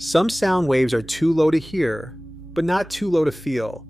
Some sound waves are too low to hear, but not too low to feel.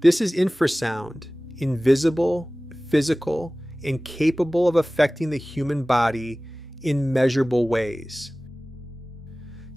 This is infrasound, invisible, physical, and capable of affecting the human body in measurable ways.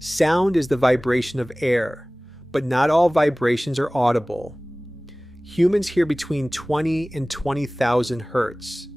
Sound is the vibration of air, but not all vibrations are audible. Humans hear between 20 and 20,000 hertz.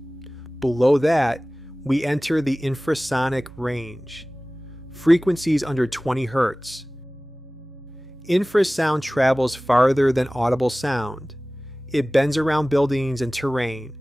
Below that, we enter the infrasonic range, frequencies under 20 hertz. Infrasound travels farther than audible sound. It bends around buildings and terrain.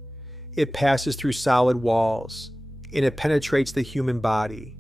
It passes through solid walls, and it penetrates the human body.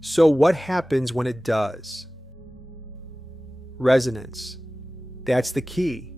So, what happens when it does? Resonance. That's the key.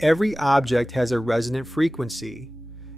Every object has a resonant frequency,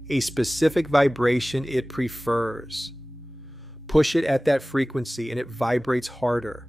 a specific vibration it prefers. Push it at that frequency and it vibrates harder.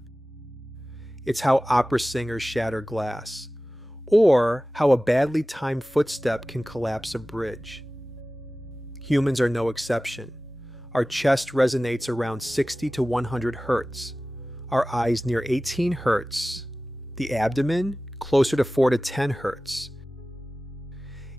It's how opera singers shatter glass, or how a badly timed footstep can collapse a bridge. Humans are no exception. Our chest resonates around 60 to 100 hertz, our eyes near 18 hertz, the abdomen closer to 4 to 10 hertz.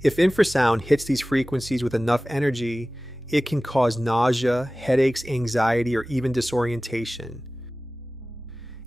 If infrasound hits these frequencies with enough energy, it can cause nausea, headaches, anxiety, or even disorientation.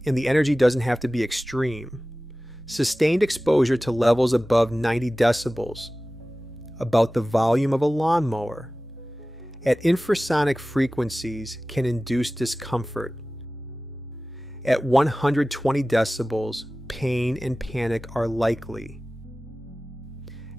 And the energy doesn't have to be extreme. Sustained exposure to levels above 90 decibels, about the volume of a lawnmower, at infrasonic frequencies can induce discomfort. At 120 decibels, pain and panic are likely.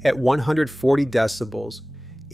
At 140 decibels,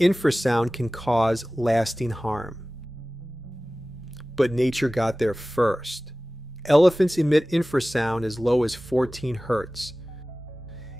infrasound can cause lasting harm. But nature got there first. Elephants emit infrasound as low as 14 hertz.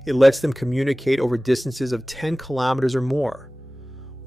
It lets them communicate over distances of 10 kilometers or more.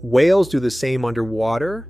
Whales do the same underwater.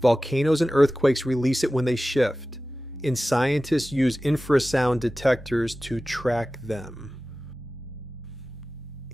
Volcanoes and earthquakes release it when they shift, and scientists use infrasound detectors to track them.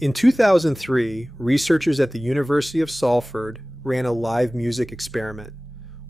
In 2003, researchers at the University of Salford ran a live music experiment.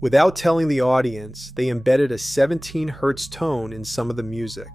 Without telling the audience, they embedded a 17 hertz tone in some of the music.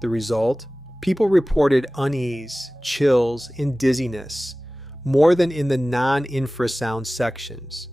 The result? People reported unease, chills, and dizziness more than in the non infrasound sections.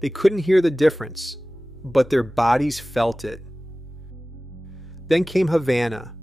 They couldn't hear the difference, but their bodies felt it. Then came Havana.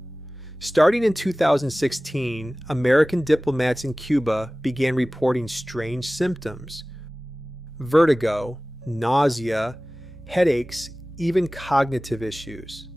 Starting in 2016, American diplomats in Cuba began reporting strange symptoms vertigo, nausea, headaches, even cognitive issues.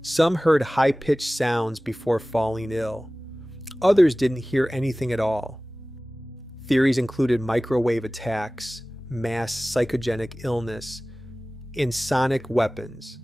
Some heard high pitched sounds before falling ill. Others didn't hear anything at all. Theories included microwave attacks, mass psychogenic illness, and sonic weapons.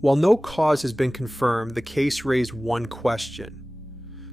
While no cause has been confirmed, the case raised one question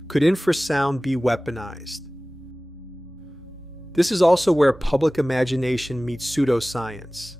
Could infrasound be weaponized? This is also where public imagination meets pseudoscience.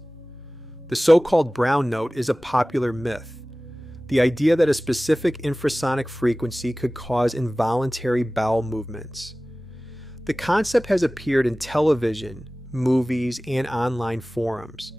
The so called brown note is a popular myth. The idea that a specific infrasonic frequency could cause involuntary bowel movements. The concept has appeared in television, movies, and online forums,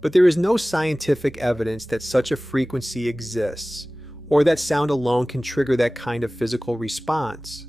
but there is no scientific evidence that such a frequency exists or that sound alone can trigger that kind of physical response.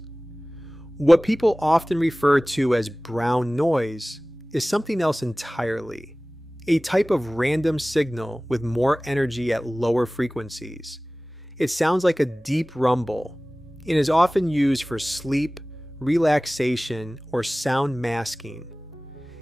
What people often refer to as brown noise is something else entirely a type of random signal with more energy at lower frequencies. It sounds like a deep rumble and is often used for sleep, relaxation, or sound masking.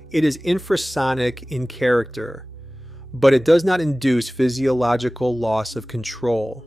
It is infrasonic in character, but it does not induce physiological loss of control.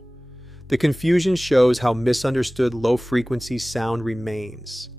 The confusion shows how misunderstood low frequency sound remains,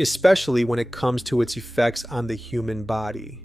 especially when it comes to its effects on the human body.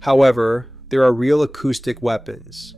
However, there are real acoustic weapons.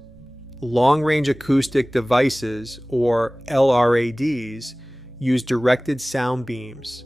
Long range acoustic devices, or LRADs, use directed sound beams.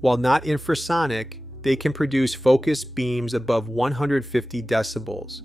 While not infrasonic, they can produce focused beams above 150 decibels,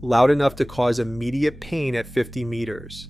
loud enough to cause immediate pain at 50 meters.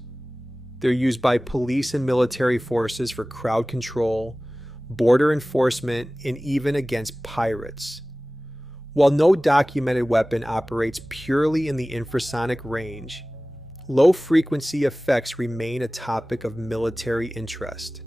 They're used by police and military forces for crowd control, border enforcement, and even against pirates. While no documented weapon operates purely in the infrasonic range, low frequency effects remain a topic of military interest.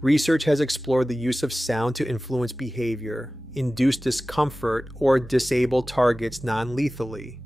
Research has explored the use of sound to influence behavior, induce discomfort, or disable targets non lethally.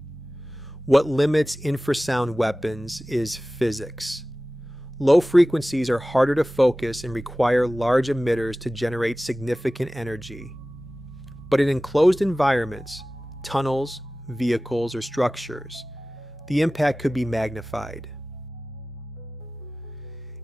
What limits infrasound weapons is physics. Low frequencies are harder to focus and require large emitters to generate significant energy. But in enclosed environments, tunnels, vehicles, or structures, the impact could be magnified.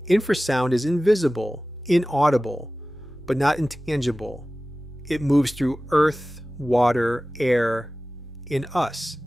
Infrasound is invisible, inaudible, but not intangible. It moves through earth, water, air, in us.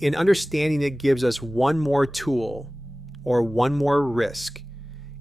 In understanding it gives us one more tool or one more risk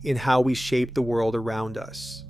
in how we shape the world around us.